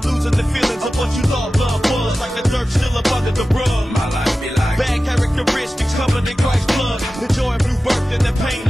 to losing the feelings of what you thought love was. Like the dirt still up under the rug. My life be like bad characteristics covered in Christ's blood. The joy of blue birth and the pain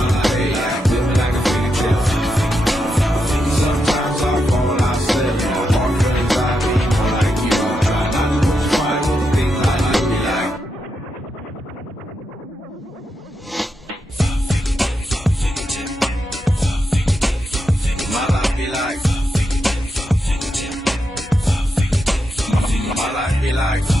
life.